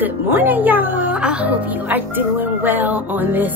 good morning y'all. I hope you are doing well on this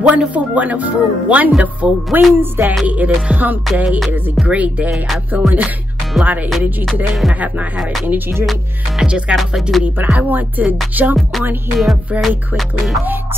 wonderful wonderful wonderful wednesday. It is hump day. It is a great day. I'm feeling a lot of energy today and i have not had an energy drink. I just got off of duty but i want to jump on here very quickly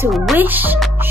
to wish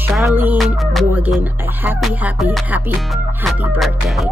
charlene morgan a happy happy happy happy birthday.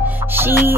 She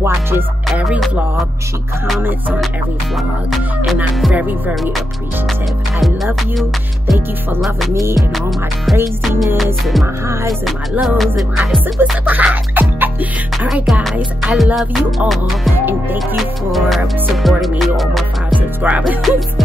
watches every vlog. She comments on every vlog. And I'm very, very appreciative. I love you. Thank you for loving me and all my craziness and my highs and my lows and my super, super highs. all right, guys. I love you all. And thank you for supporting me, all my five subscribers.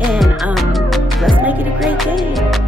and um, let's make it a great day.